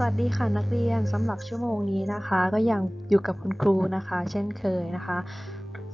สวัสดีค่ะนักเรียนสำหรับชั่วโมงนี้นะคะ ก็ยังอยู่กับคุณครูนะคะ เช่นเคยนะคะ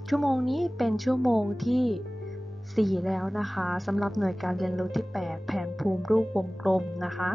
ชั่วโมงนี้เป็นชั่วโมงที่ 4 แล้วนะคะสำหรับหน่วยการเรียนรู้ที่ 8 แผนภูมิรูปวงกลมนะคะ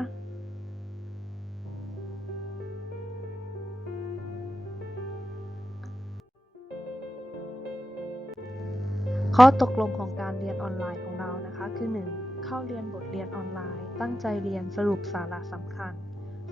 ข้อตกลงของการเรียนออนไลน์ของเรานะคะคือ 1. เข้าเรียนบทเรียนออนไลน์ ตั้งใจเรียนสรุปสาระสำคัญ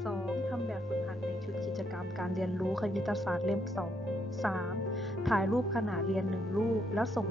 2. ทำแบบฝึกหัดในชุดกิจกรรมการเรียนรู้คณิตศาสตร์เล่ม 2 3. ถ่ายรูปขณะเรียน 1 รูป แล้วส่ง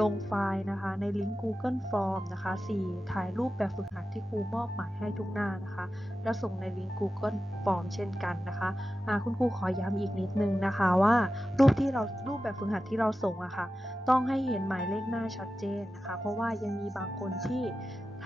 ลงไฟล์นะคะในลิงก์ Google Form นะคะ 4. ถ่ายรูปแบบฝึกหัดที่ครูมอบหมายให้ทุกหน้านะคะ แล้วส่งในลิงก์ Google Form เช่นกันนะคะะคุณครูขอย้ำอีกนิดนึงนะคะว่า รูปที่เรารูปแบบฝึกหัดที่เราส่งอะคะ่ะ ต้องให้เห็นหมายเลขหน้าชัดเจนนะคะ เพราะว่ายังมีบางคนที่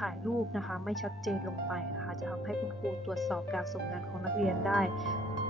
ถ่ายรูปนะคะไม่ชัดเจนลงไปนะคะ จะทำให้คุณครูตรวจสอบการส่งงานของนักเรียนได้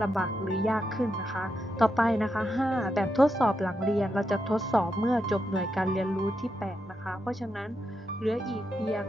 ลำบากหรือยากขึ้นนะคะ ต่อไปนะคะ 5 แบบทดสอบหลังเรียนเราจะทดสอบเมื่อจบหน่วยการเรียนรู้ที่ 8 นะคะ เพราะฉะนั้นเหลืออีกเพียง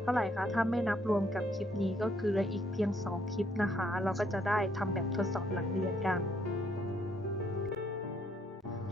เท่าไหร่คะ ถ้าไม่นับรวมกับคลิปนี้ก็คือเหลืออีกเพียง 2 คลิปนะคะ เราก็จะได้ทำแบบทดสอบหลังเรียนกัน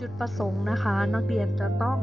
จุดประสงค์นะคะ นักเรียนจะต้อง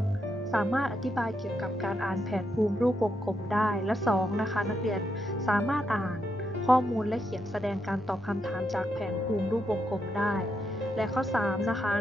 สามารถอธิบายเกี่ยวกับการอ่านแผนภูมิรูปวงกลมได้ และ 2 นะคะ นักเรียนสามารถอ่านข้อมูลและเขียนแสดงการตอบคำถามจากแผนภูมิรูปวงกลมได้ และข้อ 3 นะคะ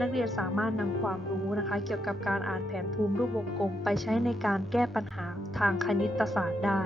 นักเรียนสามารถนำความรู้นะคะ เกี่ยวกับการอ่านแผนภูมิรูปวงกลม ไปใช้ในการแก้ปัญหาทางคณิตศาสตร์ได้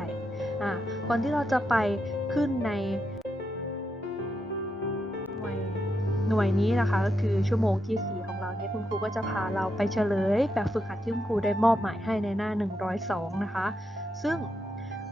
อ่าก่อนที่เราจะไปขึ้นในหน่วยหน่วยนี้นะคะก็คือชั่วโมงที่4 นี่ยคุณครูก็จะพาเราไปเฉลย แบบฝึกหัดที่คุณครูได้มอบหมายให้ในหน้า 102 นะคะ ซึ่ง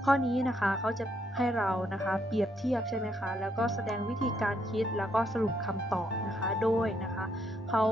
ข้อนี้นะคะเขาจะให้เรานะคะเปรียบเทียบใช่ไหมคะ แล้วก็แสดงวิธีการคิดแล้วก็สรุปคำตอบนะคะโดยนะคะเขา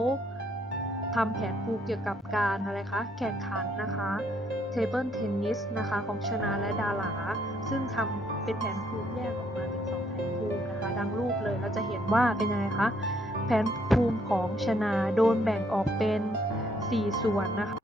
ทำแผนภูเกี่ยวกับการอะไรคะแข่งขันนะคะเทเบิลเทนนิสนะคะของชนะและดารา ซึ่งทำเป็นแผนภูแยกออกมาเป็นสองแผนภูนะคะดังรูปเลยเราจะเห็นว่าเป็นยังไงคะ แผนภูมิของชนาโดนแบ่งออกเป็น 4 ส่วนนะคะ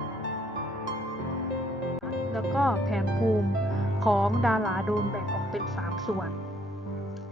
แล้วก็แผนภูมิของดาราโดนแบ่งออกเป็น 3 ส่วน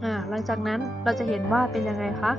อ่าหลังจากนั้นเราจะเห็นว่าเป็นยังไงคะ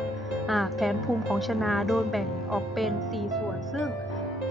อ่าแผนภูมิของชนะโดนแบ่งออกเป็น 4 ส่วน ซึ่ง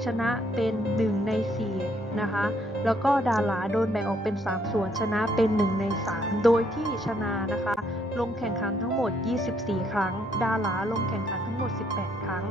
ชนะเป็น 1 ใน 4 นะคะ แล้วก็ดาราโดนแบ่งออกเป็น 3 ส่วนชนะเป็น 1 ใน 3 โดยที่ชนะนะคะ ลงแข่งขันทั้งหมด 24 ครั้ง ดาราลงแข่งขันทั้งหมด 18 ครั้ง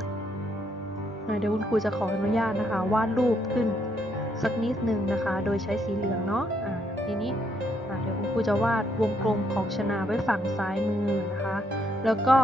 เดี๋ยวคุณครูจะขออนุญาตนะคะวาดรูปขึ้นสักนิดหนึ่งนะคะ โดยใช้สีเหลืองเนาะอ่าทีนี้เดี๋ยวคุณครูจะวาดวงกลมของชนะไว้ฝั่งซ้ายมือนะคะ แล้วก็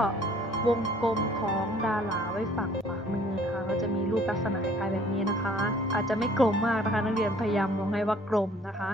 วงกลมของดาราไว้ฝั่งขวามือ ก็จะมีรูปลักษณะคล้ายแบบนี้นะคะ อาจจะไม่กลมมากนะคะ นักเรียนพยายามมองให้ว่ากลมนะคะ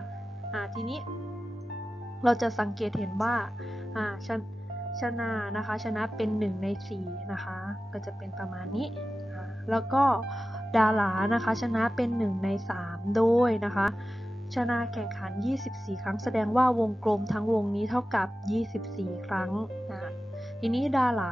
อ่าทีนี้เราจะสังเกตเห็นว่าอ่าชนชนะนะคะชนะเป็น 1 ใน 4 นะคะ ก็จะเป็นประมาณนี้ แล้วก็ดารานะคะชนะเป็น 1 ใน 3 โดยนะคะ ชนะแข่งขัน 24 ครั้ง แสดงว่าวงกลมทั้งวงนี้เท่ากับ 24 ครั้งนะทีนี้ดารา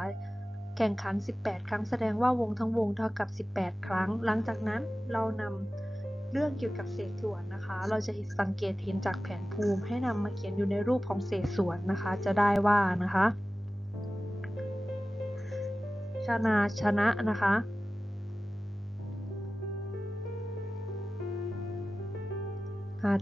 แข่งขัน 18 ครั้งแสดงว่าวงทั้งวงเท่ากับ 18 ครั้ง หลังจากนั้นเรานำเรื่องเกี่ยวกับเศษส่วนนะคะ เราจะสังเกตเห็นจากแผนภูมิ ให้นำมาเขียนอยู่ในรูปของเศษส่วนนะคะ จะได้ว่านะคะ ชนะชนะนะคะ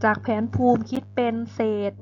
จากแผนภูมิคิดเป็นเศษ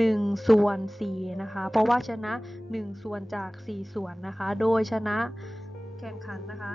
1 ส่วน4นะคะ เพราะว่าชนะ 1 ส่วนจาก 4 ส่วนนะคะ โดยชนะแข่งขันนะคะ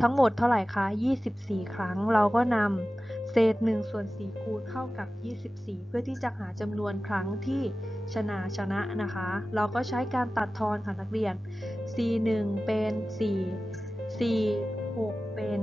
ทั้งหมดเท่าไหร่คะ 24 ครั้ง เราก็นำเศษ1ส่วน4คูณเข้ากับ 24 เพื่อที่จะหาจำนวนครั้งที่ชนะชนะนะคะ เราก็ใช้การตัดทอนค่ะนักเรียน c1 เป็น4 c 6เป็น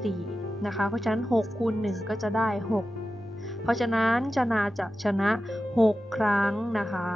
24 นะคะ เพราะฉะนั้น 6 คูณ 1 ก็จะได้ 6 เพราะฉะนั้นชนะจะชนะ 6 ครั้งนะคะ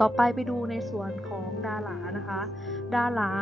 ต่อไปไปดูในส่วนของดารานะคะ ดารา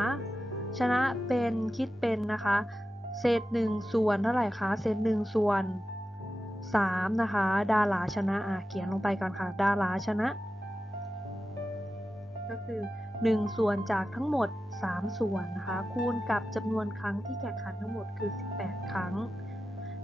ชนะเป็นคิดเป็นนะคะ เศษ1ส่วนเท่าไหร่คะ เศษ1ส่วน3นะคะ ดาราชนะอะเขียนลงไปก่อนค่ะ ดาราชนะ ก็คือ 1 ส่วนจากทั้งหมด 3 ส่วนนะคะ คูณกับจำนวนครั้งที่แข่งขันทั้งหมดคือ 18 ครั้ง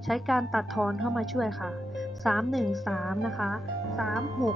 ใช้การตัดทอนเข้ามาช่วยค่ะ 3 1 3 นะคะ 3 6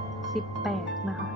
18 นะคะ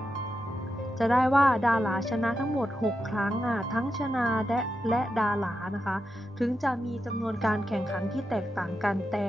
จะได้ว่าดาราชนะทั้งหมด 6 ครั้งอะทั้งชนะและและดารานะคะ ถึงจะมีจำนวนการแข่งขันที่แตกต่างกันแต่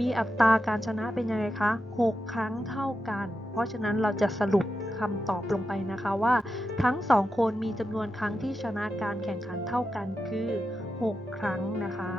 มีอัตราการชนะเป็นยังไงคะ 6 ครั้งเท่ากัน เพราะฉะนั้นเราจะสรุปคำตอบลงไปนะคะว่าทั้ง 2 คนมีจำนวนครั้งที่ชนะการแข่งขันเท่ากันคือ 6 ครั้งนะคะ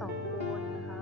สองคนนะคะ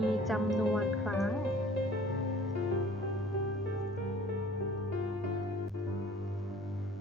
มีจำนวนครั้ง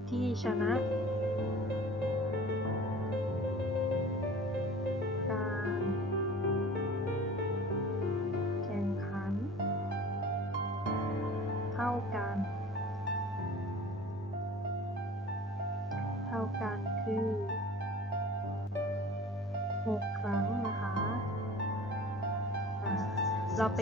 ที่ชนะ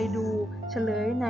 ไปดูเฉลยใน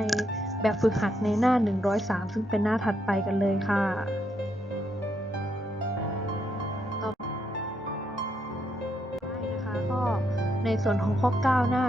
แบบฝึกหัดในหน้า 103 ซึ่งเป็นหน้าถัดไปกันเลยค่ะต่นะคะก็ในส่วนของข้อ 9 หน้า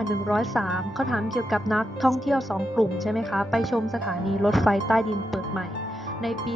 103 เขาถามเกี่ยวกับนักท่องเที่ยว 2 กลุ่มใช่ไหมคะ ไปชมสถานีรถไฟใต้ดินเปิดใหม่ ในปี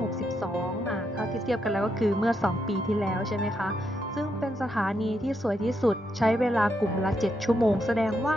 2562 อ่าถ้าเทียบกันแล้วก็คือเมื่อ 2 ปีที่แล้วใช่ไหมคะ ซึ่ง เป็นสถานีที่สวยที่สุดใช้เวลากลุ่มละ 7 ชั่วโมง แสดงว่า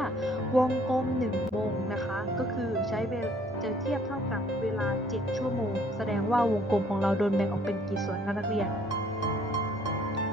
วงกลม1วงนะคะ ก็คือใช้เวลาจะเทียบเท่ากับเวลา 7 ชั่วโมง แสดงว่าวงกลมของเราโดนแบ่งออกเป็นกี่ส่วนคะนักเรียน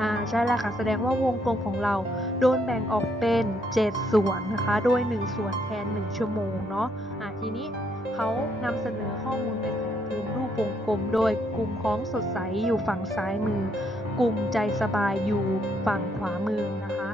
อ่าใช่แล้วค่ะแสดงว่าวงกลมของเราโดนแบ่งออกเป็น 7 ส่วนนะคะ โดย 1 ส่วนแทน 1 ชั่วโมงเนาะอ่าทีนี้เขานำเสนอข้อมูลเป็นแผนภูมิรูปวงกลม โดยกลุ่มของสดใสอยู่ฝั่งซ้ายมือ กลุ่มใจสบายอยู่ฝั่งขวามือนะคะ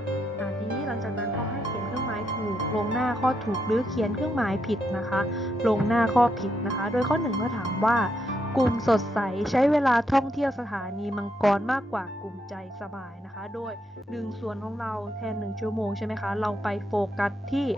ทีนี้หลังจากนั้นขาให้เขียนเครื่องหมายถูก ลงหน้าข้อถูกหรือเขียนเครื่องหมายผิดนะคะ ลงหน้าข้อผิดนะคะ โดยข้อหนึ่งเขาถามว่ากลุ่มสดใสใช้เวลาท่องเที่ยวสถานีมังกรมากกว่ากลุ่มใจสบายนะคะ โดย1ส่วนของเราแทน 1 ชั่วโมงใช่ไหมคะ เราไปโฟกัสที่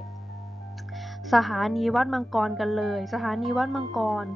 สถานีวัดมังกรกันเลย สถานีวัดมังกร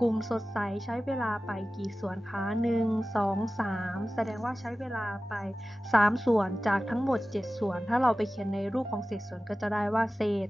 กลุ่มสดใสใช้เวลาไปกี่ส่วนคะ1 2 3 แสดงว่าใช้เวลาไป 3 ส่วนจากทั้งหมด 7 ส่วน ถ้าเราไปเขียนในรูปของเศษส่วนก็จะได้ว่าเศษ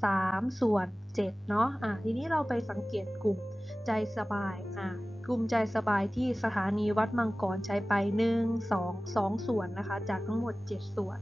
3 ส่วน 7 เนาะอะทีนี้เราไปสังเกตกลุ่มใจสบายอะกลุ่มใจสบายที่สถานีวัดมังกรใช้ไป 1 2 2 ส่วนนะคะ จากทั้งหมด 7 ส่วน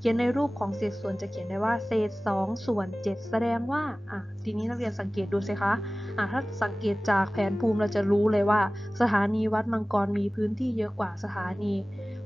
เขียนในรูปของเศษส่วนจะเขียนได้ว่าเศษ 2 ส่วน 7 แสดงว่าอะทีนี้นักเรียนสังเกตดูสิคะอะถ้าสังเกตจากแผนภูมิเราจะรู้เลยว่า สถานีวัดมังกรมีพื้นที่เยอะกว่าสถานี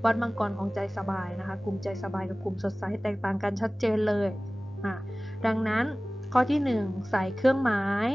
วัดมังกรของใจสบายนะคะกลุ่มใจสบายกับกลุ่มสดใสแตกต่างกันชัดเจนเลยอะดังนั้นข้อที่ 1 ใส่เครื่องหมาย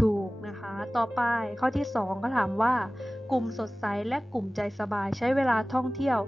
ถูกนะคะ ต่อไปข้อที่ 2 ก็ถามว่า กลุ่มสดใสและกลุ่มใจสบายใช้เวลาท่องเที่ยว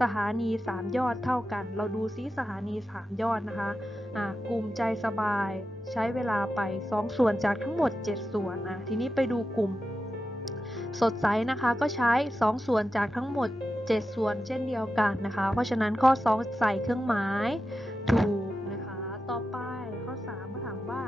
สถานี 3 ยอดเท่ากัน เราดูซิสถานี 3 ยอดนะคะอ่ากลุ่มใจสบายใช้เวลาไป 2 ส่วนจากทั้งหมด 7 ส่วนอะทีนี้ไปดูกลุ่ม สดใสนะคะก็ใช้ 2 ส่วนจากทั้งหมด 7 ส่วนเช่นเดียวกันนะคะ เพราะฉะนั้นข้อ 2 ใส่เครื่องหมายถูกนะคะ ต่อไปข้อ3ก็ถามว่า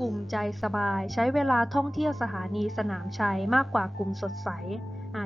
กลุ่มใจสบายใช้เวลาท่องเที่ยวสถานีสนามชัยมากกว่ากลุ่มสดใส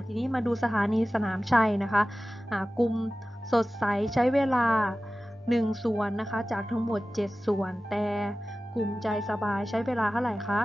ทีนี้มาดูสถานีสนามชัยนะคะกลุ่มสดใสใช้เวลา 1 ส่วนนะคะ จากทั้งหมด 7 ส่วน แต่กลุ่มใจสบายใช้เวลาเท่าไหร่คะ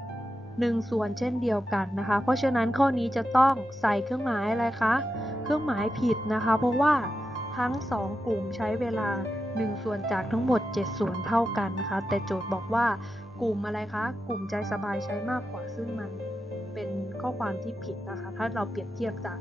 1 ส่วนเช่นเดียวกันนะคะ เพราะฉะนั้นข้อนี้จะต้องใส่เครื่องหมายอะไรคะ เครื่องหมายผิดนะคะ เพราะว่าทั้ง 2 กลุ่มใช้เวลา 1 ส่วนจากทั้งหมด 7 ส่วนเท่ากันนะคะ แต่โจทย์บอกว่ากลุ่มอะไรคะ กลุ่มใจสบายใช้มากกว่าซึ่งมัน เป็นข้อความที่ผิดนะคะ ถ้าเราเปรียบเทียบจาก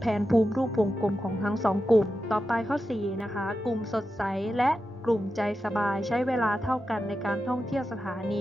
แผนภูมิรูปวงกลมของทั้ง 2 กลุ่ม ต่อไปข้อ 4 นะคะ กลุ่มสดใสและกลุ่มใจสบายใช้เวลาเท่ากันในการท่องเที่ยวสถานี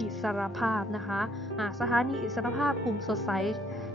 อิสรภาพนะคะะสถานีอิสรภาพกลุ่มสดใส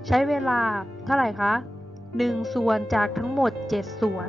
ใช้เวลาเท่าไหร่คะ1ส่วนจากทั้งหมด 7 ส่วน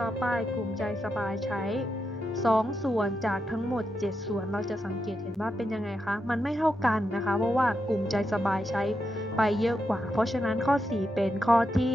ต่อไปกลุ่มใจสบายใช้ 2 ส่วนจากทั้งหมด 7 ส่วนเราจะสังเกตเห็นว่าเป็นยังไงคะ มันไม่เท่ากันนะคะ เพราะว่ากลุ่มใจสบายใช้ไปเยอะกว่า เพราะฉะนั้นข้อ 4 เป็นข้อที่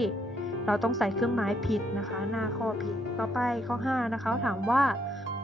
เราต้องใส่เครื่องหมายผิดนะคะ หน้าข้อผิด ต่อไปข้อ 5 นะคะถามว่า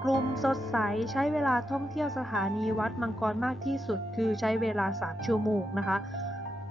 กลุ่มสดใสใช้เวลาท่องเที่ยวสถานีวัดมังกรมากที่สุด คือใช้เวลา 3 ชั่วโมงนะคะ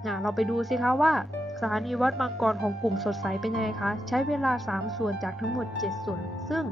อะเราไปดูสิคะว่าสถานีวัดบางกรของกลุ่มสดใสเป็นยังไงคะ ใช้เวลา 3 ส่วนจากทั้งหมด 7 ส่วน ซึ่ง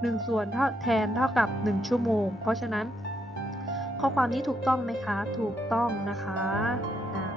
1 ส่วนเท่าแทนเท่ากับ 1 ชั่วโมง เพราะฉะนั้น ข้อความนี้ถูกต้องไหมคะ ถูกต้องนะคะ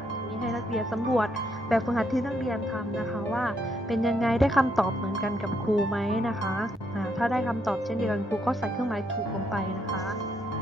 ทีนี้ให้นักเรียนสำรวจแบบฝึกหัดที่นักเรียนทำนะคะว่าเป็นยังไงได้คำตอบเหมือนกันกับครูไหมนะคะอ่าถ้าได้คำตอบเช่นเดียวกันครูก็ใส่เครื่องหมายถูกลงไปนะคะ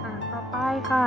อ่าต่อไปค่ะ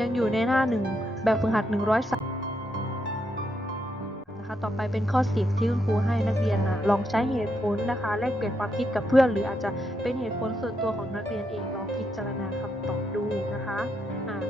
ยังอยู่ในหน้าหนึ่งแบบฝึกหัด100นะคะ ต่อไปเป็นข้อ10ที่คุณครูให้นักเรียนนะลองใช้เหตุผลนะคะ แลกเปลี่ยนความคิดกับเพื่อน หรืออาจจะเป็นเหตุผลส่วนตัวของนักเรียนเองลองพิจารณาคำตอบดูนะคะ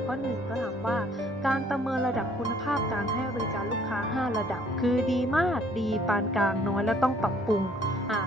ข้อหนึ่งก็ถามว่า การประเมินระดับคุณภาพการให้บริการลูกค้า 5 ระดับ คือดีมากดีปานกลางน้อยและต้องปรับปรุงอ่า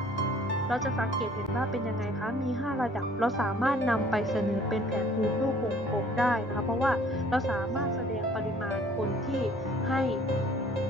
เราจะสังเกตเห็นว่าเป็นยังไงคะ มี 5 ระดับ เราสามารถนำไปเสนอเป็นแผนภูมิรูปวงกลมได้นะคะ เพราะว่าเราสามารถแสดงปริมาณคนที่ให้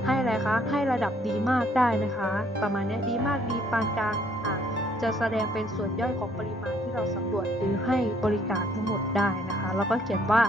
ให้อะไรคะ ให้ระดับดีมากได้นะคะ ประมาณนี้ดีมากดีปานกลางอะจะแสดงเป็นส่วนย่อยของปริมาณที่เราสำรวจหรือให้บริการทั้งหมดได้นะคะ แล้วก็เขียนว่า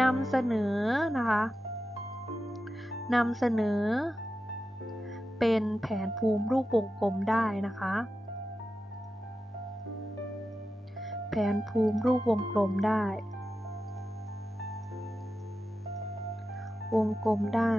นำเสนอนะคะนำเสนอ เป็นแผนภูมิรูปวงกลมได้นะคะ แผนภูมิรูปวงกลมได้ วงกลมได้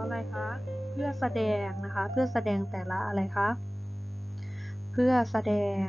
ะอะไรคะ เพื่อแสดงนะคะ เพื่อแสดงแต่ละอะไรคะ เพื่อแสดง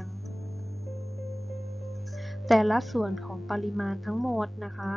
แต่ละส่วนของปริมาณทั้งหมดนะคะ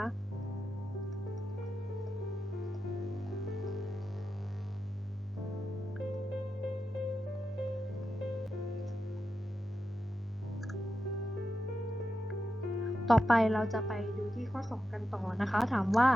ต่อไปเราจะไปดูที่ข้อ 2 กันต่อนะคะ ถามว่า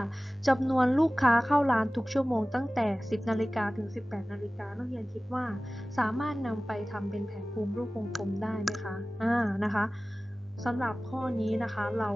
จำนวนลูกค้าเข้าร้านทุกชั่วโมงตั้งแต่ 10 นาฬิกาถึง 18 นาฬิกานักเรียนคิดว่าสามารถนำไปทำเป็นแผนภูมิรูปวงกลมได้ไหมคะอ่านะคะสำหรับข้อนี้นะคะเรา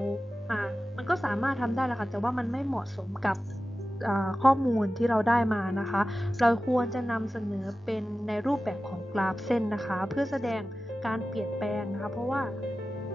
อ่ามันก็สามารถทำได้แหละค่ะแต่ว่ามันไม่เหมาะสมกับข้อมูลที่เราได้มานะคะ เราควรจะนำเสนอเป็นในรูปแบบของกราฟเส้นนะคะ เพื่อแสดงการเปลี่ยนแปลงนะคะ เพราะว่า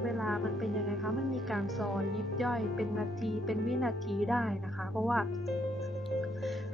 เวลามันเป็นยังไงคะ มันมีการซอยยิบย่อยเป็นนาทีเป็นวินาทีได้นะคะ เพราะว่า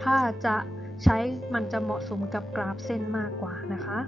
ถ้าจะใช้มันจะเหมาะสมกับกราฟเส้นมากกว่านะคะ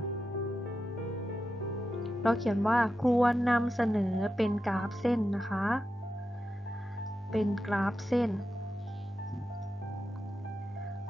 เราเขียนว่าควรนำเสนอเป็นกราฟเส้นนะคะ เป็นกราฟเส้น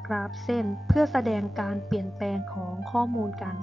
กราฟเส้นเพื่อแสดงการเปลี่ยนแปลงของข้อมูลการ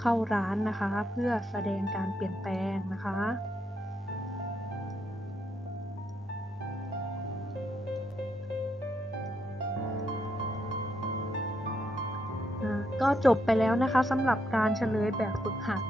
เข้าร้านนะคะ เพื่อแสดงการเปลี่ยนแปลงนะคะ ก็จบไปแล้วนะคะสำหรับการเฉลยแบบฝึกหัด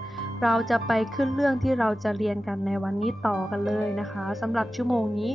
เราจะไปขึ้นเรื่องที่เราจะเรียนกันในวันนี้ต่อกันเลยนะคะสำหรับชั่วโมงนี้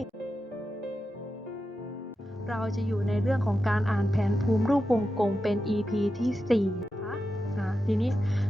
เราจะอยู่ในเรื่องของการอ่านแผนภูมิรูปวงกลมเป็น EP ที่4นะคะทีนี้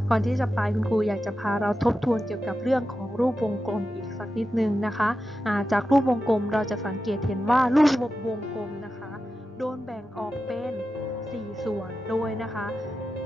ก่อนที่จะไปคุณครูอยากจะพาเราทบทวนเกี่ยวกับเรื่องของรูปวงกลมอีกสักนิดนึงนะคะาจากรูปวงกลมเราจะสังเกตเห็นว่ารูปวงกลมนะคะ โดนแบ่งออกเป็น4ส่วนโดยนะคะ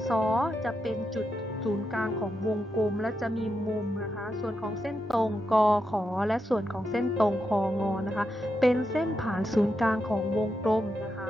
ซอจะเป็นจุดศูนย์กลางของวงกลมและจะมีมุมนะคะ ส่วนของเส้นตรงกอขอ และส่วนของเส้นตรงคองอนะคะ เป็นเส้นผ่านศูนย์กลางของวงกลมนะคะ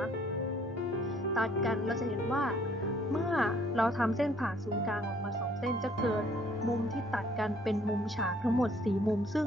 ตัดกันเราจะเห็นว่าเมื่อเราทำเส้นผ่านศูนย์กลางออกมาสองเส้นจะเกิดมุมที่ตัดกันเป็นมุมฉากทั้งหมด 4 มุม ซึ่ง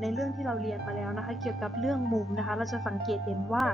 ในเรื่องที่เราเรียนมาแล้วนะคะ เกี่ยวกับเรื่องมุมนะคะ เราจะสังเกตเห็นว่า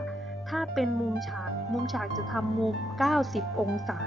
ถ้าเป็นมุมฉาก มุมฉากจะทำมุม 90 องศา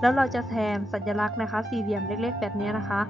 แล้วเราจะแทนสัญลักษณ์นะคะ สี่เหลี่ยมเล็ก ๆ แบบนี้นะคะ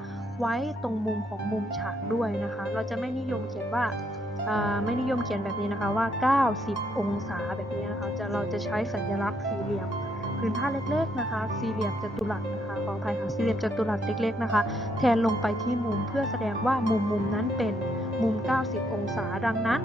ไว้ตรงมุมของมุมฉากด้วยนะคะ เราจะไม่นิยมเขียนว่าไม่นิยมเขียนแบบนี้นะคะว่า 90 องศาแบบนี้นะคะจะเราจะใช้สัญลักษณ์สี่เหลี่ยมพื้นท่าเล็กๆนะคะ สี่เหลี่ยมจัตุรัสนะคะขออภัยค่ะสี่เหลี่ยมจัตุรัสเล็กๆนะคะ แทนลงไปที่มุมเพื่อแสดงว่ามุมมุมนั้นเป็นมุม 90 องศาดังนั้น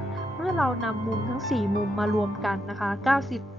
มื่อเรานำมุมทั้ง 4 มุมมารวมกันนะคะ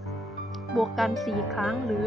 90 บวกกัน 4 ครั้งหรือ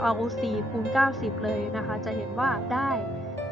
เอา4คูณ90 เลยนะคะ จะเห็นว่าได้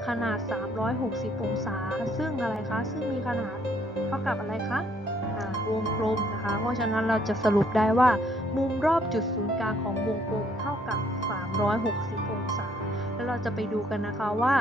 ขนาด 360 องศา ซึ่งอะไรคะ ซึ่งมีขนาดเท่ากับอะไรคะวงกลมนะคะ เพราะฉะนั้นเราจะสรุปได้ว่า มุมรอบจุดศูนย์กลางของวงกลมเท่ากับ 360 องศา แล้วเราจะไปดูกันนะคะว่า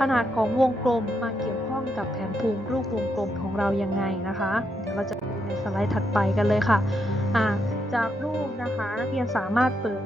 ขนาดของวงกลมมาเกี่ยวข้องกับแผนภูมิรูปวงกลมของเรายังไงนะคะ เดี๋ยวเราจะ ลด์ถัดไปกันเลยค่ะจากรูปนะคะนักเรียนสามารถเปิด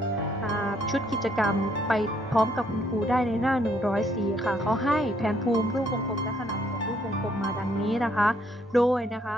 ชุดกิจกรรมไปพร้อมกับคุณครูได้ในหน้า 104 ค่ะเขาให้แผนภูมิรูปวงกลมและขนาดของรูปวงกลมมาดังนี้นะคะ โดยนะคะ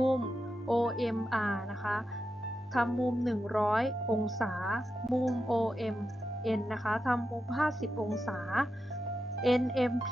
มุม OMR นะคะทำมุม 100 องศา มุม OMN นะคะทำมุม 50 องศา NMP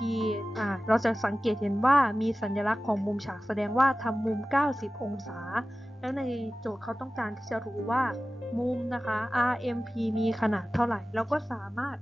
อ่าเราจะสังเกตเห็นว่ามีสัญลักษณ์ของมุมฉากแสดงว่าทำมุม 90 องศา แล้วในโจทย์เขาต้องการที่จะรู้ว่ามุมนะคะ RMP มีขนาดเท่าไหร่ เราก็สามารถ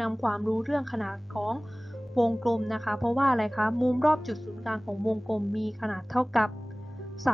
นำความรู้เรื่องขนาดของวงกลมนะคะ เพราะว่าอะไรคะ มุมรอบจุดศูนย์กลางของวงกลมมีขนาดเท่ากับ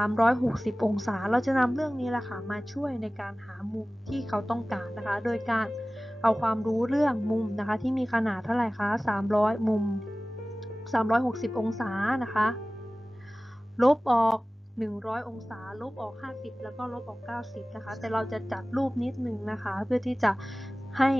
360 องศา เราจะนำเรื่องนี้แหละค่ะมาช่วยในการหามุมที่เขาต้องการนะคะ โดยการ เอาความรู้เรื่องมุมนะคะ ที่มีขนาดเท่าไหร่คะ 300 มุม 360 องศานะคะ ลบออก 100 องศา ลบออก 50 แล้วก็ลบออก 90 นะคะ แต่เราจะจัดรูปนิดนึงนะคะ เพื่อที่จะให้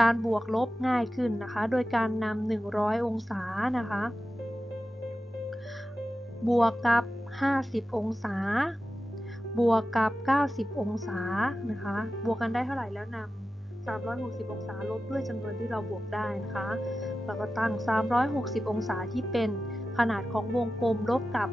การบวกลบง่ายขึ้นนะคะ โดยการนำ100 องศานะคะ บวกกับ 50 องศา บวกกับ 90 องศานะคะ บวกกันได้เท่าไหร่แล้วนำ 360 องศาลบด้วยจำนวนที่เราบวกได้นะคะเราก็ตั้ง 360 องศาที่เป็นขนาดของวงกลมลบกับ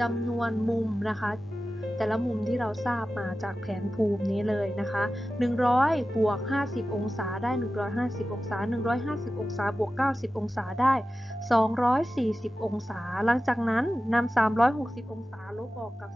จำนวนมุมนะคะ แต่ละมุมที่เราทราบมาจากแผนภูมินี้เลยนะคะ 100 บวก 50 องศาได้ 150 องศา 150 องศาบวก 90 องศาได้ 240 องศา หลังจากนั้นนำ 360 องศาลบออกกับ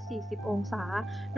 240 องศา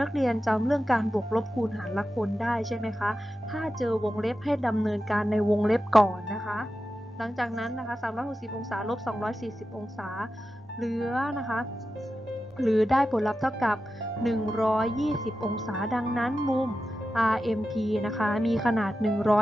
นักเรียนจำเรื่องการบวกลบคูณหารละคนได้ใช่ไหมคะ ถ้าเจอวงเล็บให้ดำเนินการในวงเล็บก่อนนะคะ หลังจากนั้นนะคะ 360 องศาลบ 240 องศา เหลือนะคะ หรือได้ผลลัพธ์เท่ากับ 120 องศาดังนั้นมุม RMP นะคะ มีขนาด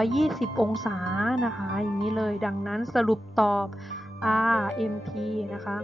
120 องศานะคะ อย่างนี้เลยดังนั้นสรุปตอบ RMP นะคะ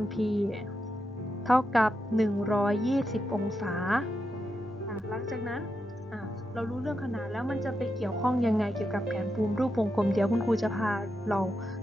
MP เท่ากับ 120 องศา หลังจากนั้นเรารู้เรื่องขนาดแล้วมันจะไปเกี่ยวข้องยังไงเกี่ยวกับแผนภูมิรูปวงกลมเดี๋ยวคุณครูจะพาเรา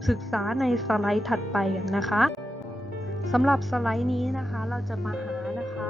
ศึกษาในสไลด์ถัดไปกันนะคะ สำหรับสไลด์นี้นะคะเราจะมาหานะคะ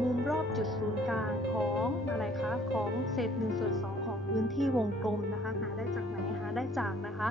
มุมรอบจุดศูนย์กลางของอะไรคะของเศษ1ส่วน2ของพื้นที่วงกลมนะคะ หาได้จากไหนหาได้จากนะคะ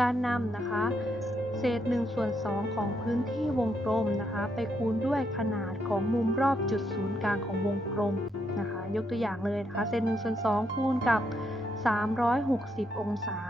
การนำนะคะ เศษ1ส่วน2ของพื้นที่วงกลมนะคะ ไปคูณด้วยขนาดของมุมรอบจุดศูนย์กลางของวงกลมนะคะ ยกตัวอย่างเลยนะคะ เศษ1ส่วน2คูณกับ 360 องศา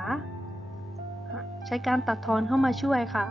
ใช้การตัดทอนเข้ามาช่วยค่ะ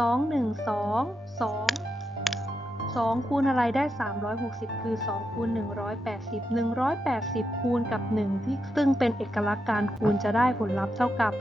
2 1 2 2 2 คูณอะไรได้ 360 คือ 2 คูณ 180 180 คูณกับ 1 ที่ซึ่งเป็นเอกลักษณ์การคูณจะได้ผลลัพธ์เท่ากับ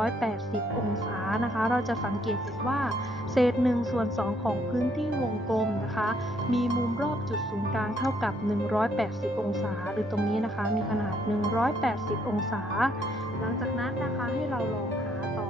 180 องศานะคะ เราจะสังเกตเห็นว่าเศษ1ส่วน2ของพื้นที่วงกลมนะคะ มีมุมรอบจุดศูนย์กลางเท่ากับ 180 องศา หรือตรงนี้นะคะ มีขนาด 180 องศา หลังจากนั้นนะคะให้เราลองหาต่อ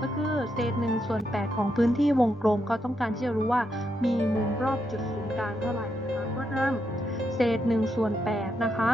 ก็คือเศษ1ส่วน8ของพื้นที่วงกลมก็ต้องการที่จะรู้ว่ามีมุมรอบจุดศูนย์กลางเท่าไหร่นะคะก็นำเศษ1ส่วน8นะคะ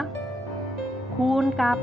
คูณกับ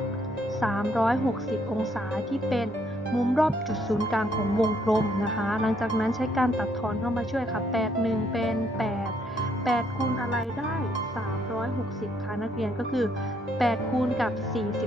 360 องศาที่เป็นมุมรอบจุดศูนย์กลางของวงกลมนะคะ หลังจากนั้นใช้การตัดทอนเข้ามาช่วยค่ะ 8 1 เป็น 8 8 คูณอะไรได้ 360 ค่ะนักเรียนก็คือ 8 คูณกับ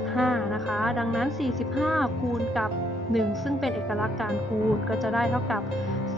45 นะคะ ดังนั้น 45 คูณกับ 1 ซึ่งเป็นเอกลักษณ์การคูณก็จะได้เท่ากับ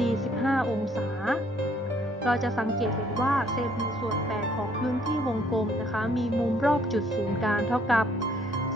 45 องศา เราจะสังเกตเห็นว่าเศษ1ส่วน 8 ของพื้นที่วงกลมนะคะ มีมุมรอบจุดศูนย์กลางเท่ากับ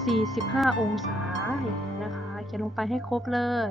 45 องศาอย่างนี้นะคะ เขียนลงไปให้ครบเลย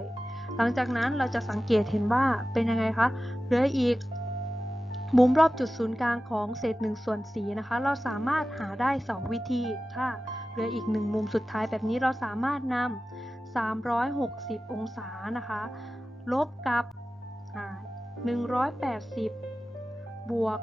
หลังจากนั้นเราจะสังเกตเห็นว่าเป็นยังไงคะเหลืออีกมุมรอบจุดศูนย์กลางของเศษ1ส่วน4นะคะ เราสามารถหาได้ 2 วิธี ถ้าเหลืออีก 1 มุมสุดท้ายแบบนี้เราสามารถนำ 360 องศานะคะ ลบกับอ่า180 บวก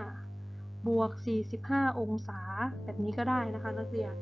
45 บวก 45 องศา แบบนี้ก็ได้นะคะนักเรียน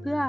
เพื่อ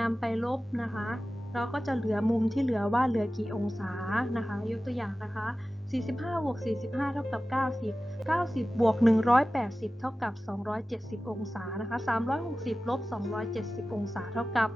นำไปลบนะคะ เราก็จะเหลือมุมที่เหลือว่าเหลือกี่องศานะคะ ยกตัวอย่างนะคะ 45บวก45 เท่ากับ 90 90 บวก 180 เท่ากับ 270 องศานะคะ 360 ลบ 270 องศาเท่ากับ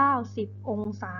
90 องศา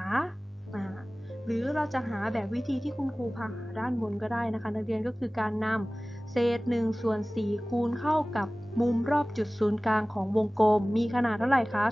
หรือเราจะหาแบบวิธีที่คุณครูพาหาด้านบนก็ได้นะคะ นักเรียนก็คือการนำเศษ1ส่วน4คูณเข้ากับมุมรอบจุดศูนย์กลางของวงกลม มีขนาดเท่าไหร่คะ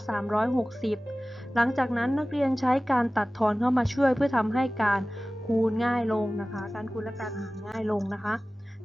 360 หลังจากนั้นนักเรียนใช้การตัดทอนเข้ามาช่วยเพื่อทำให้การ คูณง่ายลงนะคะ การคูณและการหารง่ายลงนะคะ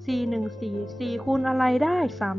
4 1 4 4 คูณอะไรได้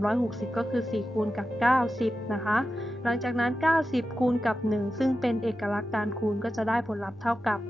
360 ก็คือ 4 คูณกับ 90 นะคะ หลังจากนั้น 90 คูณกับ 1 ซึ่งเป็นเอกลักษณ์การคูณก็จะได้ผลลัพธ์เท่ากับ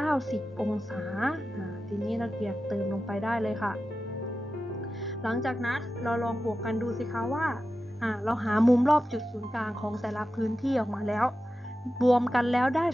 90 องศา ทีนี้นักเรียนเติมลงไปได้เลยค่ะ หลังจากนั้นเราลองบวกกันดูสิคะว่าอ่าเราหามุมรอบจุดศูนย์กลางของแต่ละพื้นที่ออกมาแล้ว รวมกันแล้วได้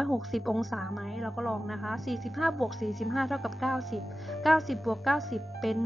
360 องศาไหม เราก็ลองนะคะ 45 บวก 45 เท่ากับ 90 90 บวก 90 เป็น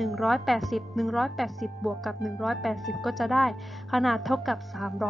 180 180 บวกกับ 180 ก็จะได้ขนาดเท่ากับ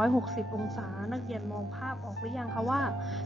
360 องศา นักเรียนมองภาพออกหรือยังคะว่า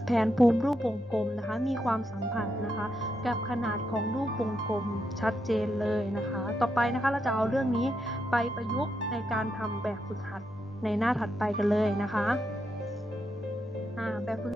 แผนภูมิรูปวงกลมนะคะ มีความสัมพันธ์นะคะ กับขนาดของรูปวงกลมชัดเจนเลยนะคะ ต่อไปนะคะเราจะเอาเรื่องนี้ไปประยุกต์ในการทำแบบฝึกหัดในหน้าถัดไปกันเลยนะคะ แบบฝึก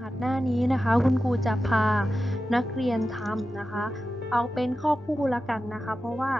หัดหน้านี้นะคะ คุณครูจะพานักเรียนทำนะคะ เอาเป็นข้อคู่ละกันนะคะ เพราะว่า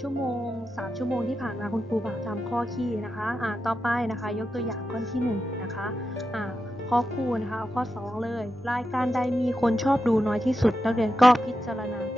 ชั่วโมง 3 ชั่วโมงที่ผ่านมาคุณครูฝากทำข้อขี้นะคะอ่าต่อไปนะคะ ยกตัวอย่างข้อที่1นะคะอ่าข้อคู่นะคะเอาข้อ 2 เลย รายการใดมีคนชอบดูน้อยที่สุด นักเรียนก็พิจารณา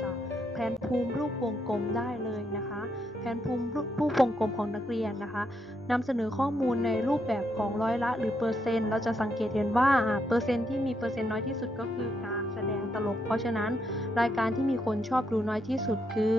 จาก แผนภูมิรูปวงกลมได้เลยนะคะ แผนภูมิรูปวงกลมของนักเรียนนะคะนำเสนอข้อมูลในรูปแบบของร้อยละหรือเปอร์เซ็นต์ เราจะสังเกตเห็นว่าเปอร์เซ็นต์ที่มีเปอร์เซ็นต์น้อยที่สุดก็คือการแสดงตลก เพราะฉะนั้นรายการที่มีคนชอบดูน้อยที่สุดคือ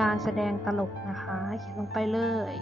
การแสดงตลกนะคะ เขียนลงไปเลย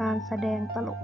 การแสดงตลก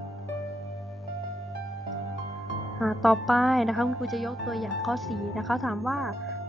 ต่อไปนะคะคุณครูจะยกตัวอย่างข้อ4นะคะถามว่า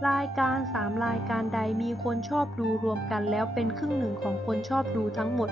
รายการ 3 รายการใดมีคนชอบดูรวมกันแล้วเป็นครึ่งหนึ่งของคนชอบดูทั้งหมด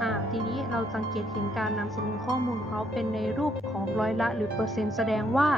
อ่าทีนี้เราสังเกตเห็นการนำเสนอข้อมูลเขาเป็นในรูปของร้อยละหรือเปอร์เซ็นต์แสดงว่า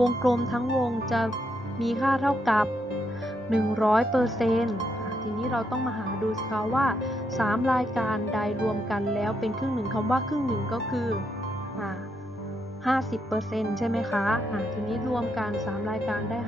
วงกลมทั้งวงจะมีค่าเท่ากับ 100เปอร์เซ็นต์ทีนี้เราต้องมาหาดูสิคะว่า 3 รายการใดรวมกันแล้วเป็นครึ่งหนึ่งคำว่าครึ่งหนึ่งก็คืออ่า 50%ใช่ไหมคะอ่าทีนี้รวมกัน 3 รายการได้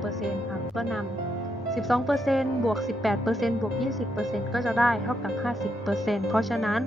50%อะก็นำ12%บวก 18%บวก 20%ก็จะได้เท่ากับ 50%เพราะฉะนั้น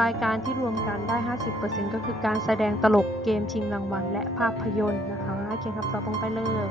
รายการที่รวมกันได้ 50%ก็คือการแสดงตลกเกมชิงรางวัลและภาพยนตร์นะคะเขียนคำตอบลงไปเลย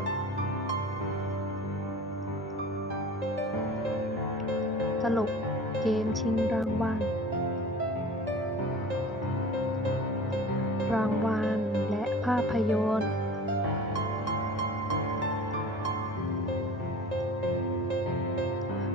ตลกเกมชิงรางวัล รางวัล พยนตร์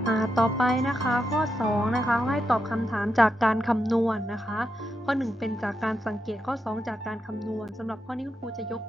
อ่าต่อไปนะคะข้อ 2 นะคะให้ตอบคำถามจากการคำนวณนนะคะ ข้อ 1 เป็นจากการสังเกตข้อ 2 จากการคำนวณสำหรับข้อนี้คุณครูจะยก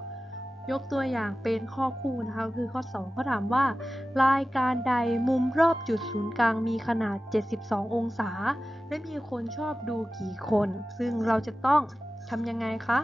ยกตัวอย่างเป็นข้อคู่นะคะคือข้อ2เขาถามว่า รายการใดมุมรอบจุดศูนย์กลางมีขนาด 72 องศา และมีคนชอบดูกี่คน ซึ่งเราจะต้องทำยังไงคะ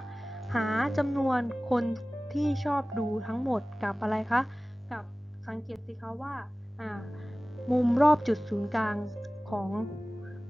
หาจำนวนคนที่ชอบดูทั้งหมดกับอะไรคะ กับสังเกตสิคะว่าอ่ามุมรอบจุดศูนย์กลางของ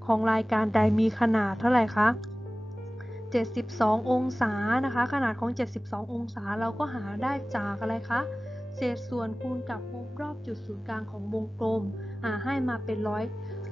ของรายการใดมีขนาดเท่าไหร่คะ 72 องศานะคะ ขนาดของ 72 องศาเราก็หาได้จากอะไรคะ เศษส่วนคูณกับมุมรอบจุดศูนย์กลางของวงกลม อ่า ให้มาเป็นร้อย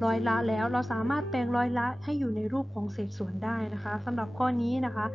ร้อยละแล้ว เราสามารถแปลงร้อยละให้อยู่ในรูปของเศษส่วนได้นะคะสำหรับข้อนี้นะคะ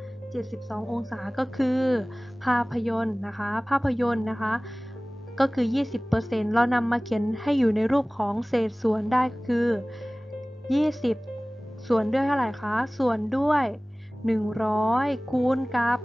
72 องศาก็คือภาพยนตร์นะคะ ภาพยนตร์นะคะ ก็คือ 20%เรานำมาเขียนให้อยู่ในรูปของเศษส่วนได้คือ 20 ส่วนด้วยเท่าไหร่คะ ส่วนด้วย 100 คูณกับ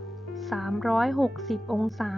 360 องศา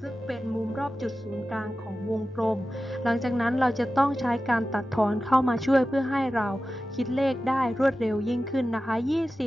ซึ่งเป็นมุมรอบจุดศูนย์กลางของวงกลม หลังจากนั้นเราจะต้องใช้การตัดทอนเข้ามาช่วยเพื่อให้เราคิดเลขได้รวดเร็วยิ่งขึ้นนะคะ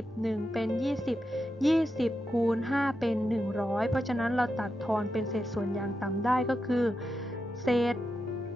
21 เป็น 20 20 คูณ 5 เป็น 100 เพราะฉะนั้นเราตัดทอนเป็นเศษส่วนอย่างต่ำได้ก็คือ เศษ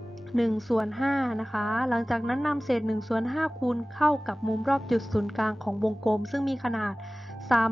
1ส่วน5นะคะ หลังจากนั้นนำเศษ1ส่วน5คูณเข้ากับมุมรอบจุดศูนย์กลางของวงกลม ซึ่งมีขนาด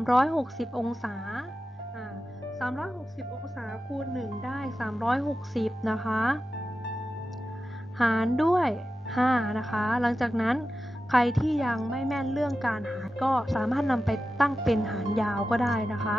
360 องศาอ่า360 องศาคูณ 1 ได้ 360 นะคะ หารด้วย 5 นะคะ หลังจากนั้นใครที่ยังไม่แม่นเรื่องการหาร ก็สามารถนำไปตั้งเป็นหารยาวก็ได้นะคะ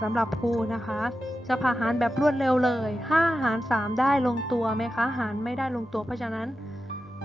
สำหรับครูนะคะ จะพาหารแบบรวดเร็วเลย5หาร 3 ได้ลงตัวไหมคะ หารไม่ได้ลงตัว เพราะฉะนั้น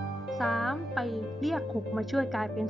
3 ไปเรียก 6 มาช่วยกลายเป็น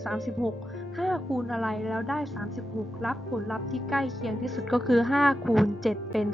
36 5 คูณอะไรแล้วได้ 36 รับผลลัพธ์ที่ใกล้เคียงที่สุดก็คือ 5 คูณ 7 เป็น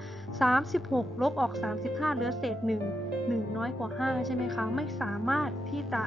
35 36 ลบออก 35 เหลือเศษ 1 1 น้อยกว่า 5 ใช่ไหมคะ ไม่สามารถที่จะ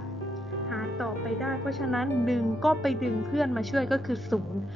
หารต่อไปได้ เพราะฉะนั้น 1 ก็ไปดึงเพื่อนมาช่วยก็คือ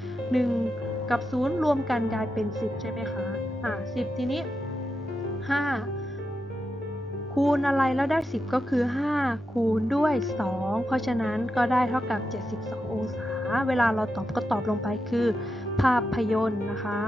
0 1กับ 0 รวมกันกลายเป็น 10 ใช่ไหมคะ อ่า10 ทีนี้ 5 คูณอะไรแล้วได้ 10 ก็คือ 5 คูณด้วย 2 เพราะฉะนั้นก็ได้เท่ากับ 72 องศา เวลาเราตอบก็ตอบลงไปคือ ภาพยนตร์นะคะ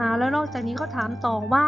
อ่าแล้วนอกจากนี้เขาถามต่อว่า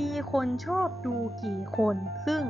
มีคนชอบดูกี่คน ซึ่ง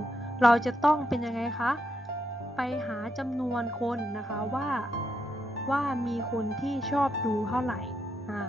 เราจะต้องเป็นยังไงคะ ไปหาจำนวนคนนะคะว่าว่ามีคนที่ชอบดูเท่าไหร่อ่า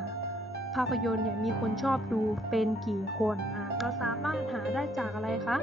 ภาพยนตร์เนี่ยมีคนชอบดูเป็นกี่คนอ่าเราสามารถหาได้จากอะไรคะ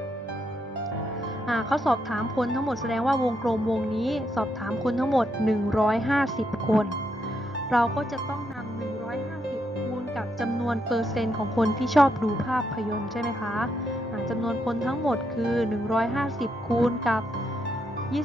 อ่าเขาสอบถามคนทั้งหมดแสดงว่าวงกลมวงนี้สอบถามคนทั้งหมด 150 คน เราก็จะต้องนำ กับจำนวนเปอร์เซ็นต์ของคนที่ชอบดูภาพยนตร์ใช่ไหมคะจำนวนคนทั้งหมดคือ 150 คูณกับ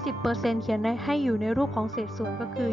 20%เขียนในให้อยู่ในรูปของเศษส่วนก็คือ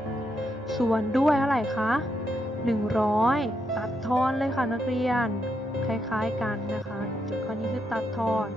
20 ส่วนด้วยเท่าไหร่คะ 100 ตัดทอนเลยค่ะนักเรียน คล้ายๆกันนะคะจุดข้อนี้คือตัดทอน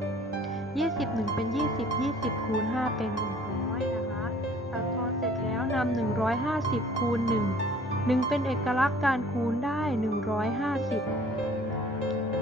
20 1เป็น 20 20 คูณ 5 เป็น 100 นะคะ ตัดทอนเสร็จแล้วนำ150 คูณ 1 1 เป็นเอกลักษณ์การคูณได้ 150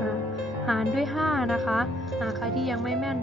อ่าหารด้วย 5 นะคะใครที่ยังไม่แม่น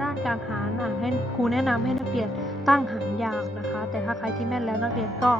ด้านการหารให้ครูแนะนำให้นักเรียนตั้งหารยาวนะคะ แต่ถ้าใครที่แม่นแล้วนักเรียนก็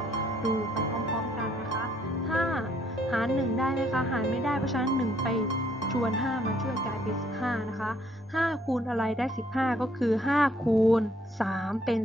ดูไปพร้อมๆกันนะคะ 5 หาร 1 ได้ไหมคะ หารไม่ได้เพราะฉะนั้น 1 ไปชวน 5 มาช่วยกลายเป็น 15 นะคะ 5 คูณอะไรได้ 15 ก็คือ 5 คูณ 3 เป็น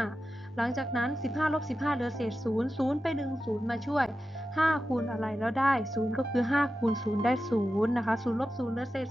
15 หลังจากนั้น 15ลบ15เหลือเศษ0 0 ไปดึง0มาช่วย 5 คูณอะไรแล้วได้ 0 ก็คือ 5 คูณ 0 ได้ 0 นะคะ0ลบ0เหลือเศษ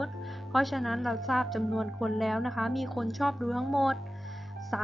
0เพราะฉะนั้นเราทราบจำนวนคนแล้วนะคะ มีคนชอบดูทั้งหมด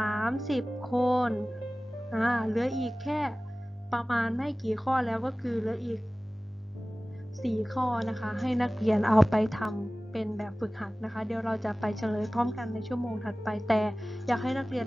30 คนอ่าเหลืออีกแค่ประมาณไม่กี่ข้อแล้วก็คือเหลืออีก 4 ข้อนะคะ ให้นักเรียนเอาไปทำเป็นแบบฝึกหัดนะคะ เดี๋ยวเราจะไปเฉลยพร้อมกันในชั่วโมงถัดไปแต่อยากให้นักเรียน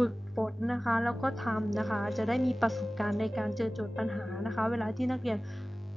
ฝึกฝนนะคะ แล้วก็ทำนะคะ จะได้มีประสบการณ์ในการเจอโจทย์ปัญหานะคะ เวลาที่นักเรียน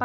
ไป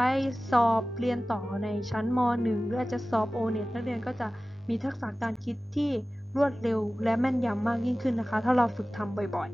สอบเรียนต่อในชั้นม .1 หรืออาจจะสอบ o n e t นักเรียนก็จะมีทักษะการคิดที่รวดเร็วและแม่นยำมากยิ่งขึ้นนะคะ ถ้าเราฝึกทำบ่อย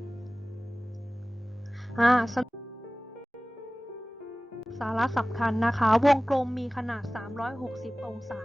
ๆอ่าสำสาระสำคัญนะคะ วงกลมมีขนาด 360 องศา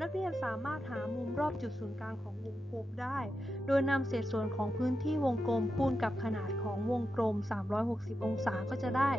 นักเรียนสามารถหามุมรอบจุดศูนย์กลางของวงกลมได้ โดยนำเศษส่วนของพื้นที่วงกลมคูณกับขนาดของวงกลม 360 องศาก็จะได้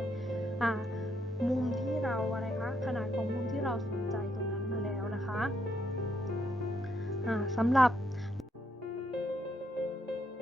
มุมที่เราอะไรคะ ขนาดของมุมที่เราสนใจตรงนั้นมาแล้วนะคะอ่าสำหรับ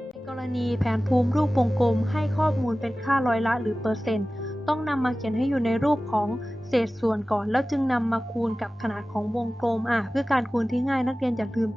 ในกรณีแผนภูมิรูปวงกลมให้ข้อมูลเป็นค่าร้อยละหรือเปอร์เซ็นต์ ต้องนำมาเขียนให้อยู่ในรูปของเศษส่วนก่อน แล้วจึงนำมาคูณกับขนาดของวงกลมอะเพื่อการคูณที่ง่ายนักเรียนอย่าลืม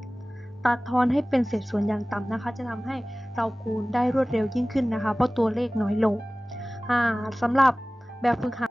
ตัดทอนให้เป็นเศษส่วนอย่างต่ำนะคะ จะทำให้เราคูณได้รวดเร็วยิ่งขึ้นนะคะ เพราะตัวเลขน้อยลงอ่าสำหรับแบบฝึกหัด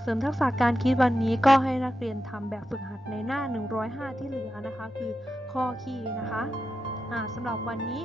เสริมทักษะการคิดวันนี้ก็ให้นักเรียนทำแบบฝึกหัดในหน้า 105 ที่เหลือนะคะ คือข้อคีย์นะคะอ่าสำหรับวันนี้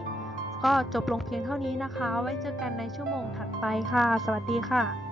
ก็จบลงเพียงเท่านี้นะคะ ไว้เจอกันในชั่วโมงถัดไปค่ะ สวัสดีค่ะ